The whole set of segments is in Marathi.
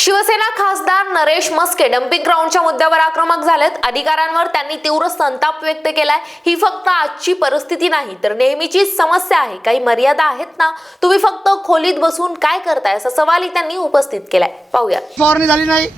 शिवसेना खासदार नरेश मस्के डम्पिंग ग्राउंडच्या मुद्द्यावर आक्रमक झालेत. अधिकाऱ्यांवर त्यांनी तीव्र संताप व्यक्त केलाय. ही फक्त आजची परिस्थिती नाही तर नेहमीचीच समस्या आहे. काही मर्यादा आहेत ना? तुम्ही फक्त खोलीत बसून काय करताय? असा सवालही त्यांनी उपस्थित केलाय. पाहूया. फवारणी झाली नाही.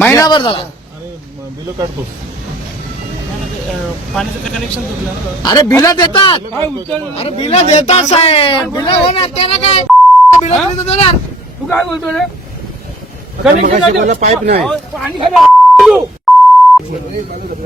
महिनाभर झाला. अरे बिल काढतोस. पाण्याचं कनेक्शन तुटलं अरे बिल देतात अरे बिल देतात साहेब. बिल होणार त्याला काय? बिल देणार. तू काय बोलतो रे? पाईप नाही. पाणी खाली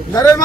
नरेश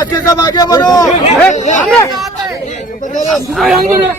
रे?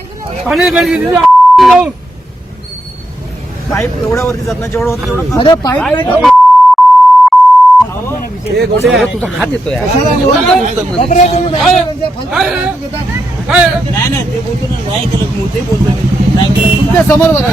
पाण्याचं कनेक्शन जाऊन. पाईप एवढ्या वरती जात नाही जेवढं होतं तेवढं अरे पाईप तुझा हात येतोय नाही नाही ते बोलतो ना नाही केलं ते बोलतो नाही केलं तुमच्यासमोर बघा.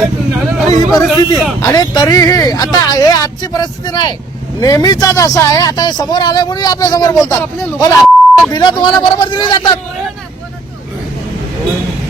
अरे ही परिस्थिती आहे. आणि तरीही आता हे आजची परिस्थिती नाही. नेहमीचाच असा आहे आता हे समोर आले म्हणून आपल्यासमोर बोलतात. पण बिल तुम्हाला बरोबर दिली जातात.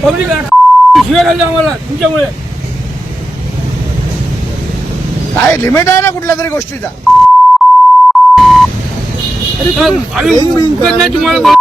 पब्लिक शिवाय घालते आम्हाला तुमच्यामुळे. काय लिमिट आहे ना कुठल्या तरी गोष्टीचा? तुम्हाला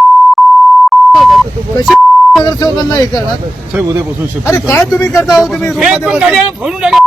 नगरसेवकांना हे करणार? साहेब उद्यापासून शिफ्टिंग अरे काय तुम्ही करता हो? तुम्ही एक रूममध्ये पण गाडी? आली, फोडून टाका.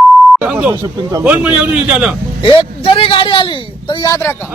सांगतो शिफ्टिंग चालू एक जरी गाडी आली तर याद राखा.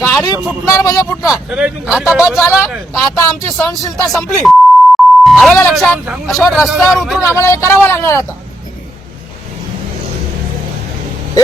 गाडी फुटणार म्हणजे फुटणार. आता बस झालं. आता आमची सहनशीलता संपली. आलं का लक्षात? अशा रस्त्यावर उतरून आम्हाला हे करावं लागणार आता.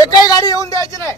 एकही गाडी येऊन द्यायची नाही.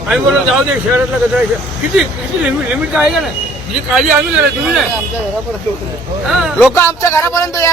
आम्ही बोललो जाऊ दे शहरातला कचरा आहे. किती किती लिमिट लिमिट काय आहे का नाही? काळजी आम्ही तुम्ही नाही. लोक आमच्या घरापर्यंत यायला